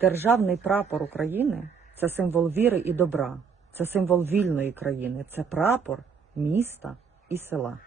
Державний прапор України це символ віри і добра, це символ вільної країни, це прапор міста і села.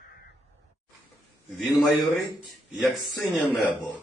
Він майорить, як синє небо,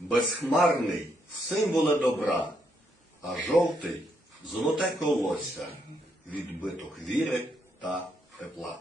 безхмарний символе добра, а жовтий золоте колосся, відбиток віри та тепла.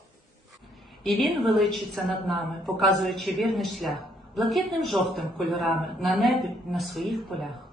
І він величиться над нами, показуючи вірний шлях, блакитним жовтим кольорами на небі на своїх полях.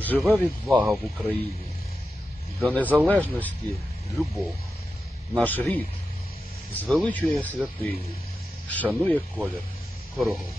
Живе відвага в Україні, до незалежності любов. Наш рід звеличує святині, шанує колір корогов.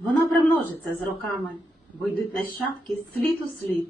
Вона примножиться з роками, бо йдуть нащадки слід у слід,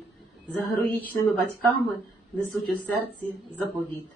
за героїчними батьками несуть у серці заповіт.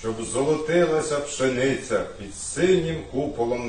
щоб золотилася пшениця під синім куполом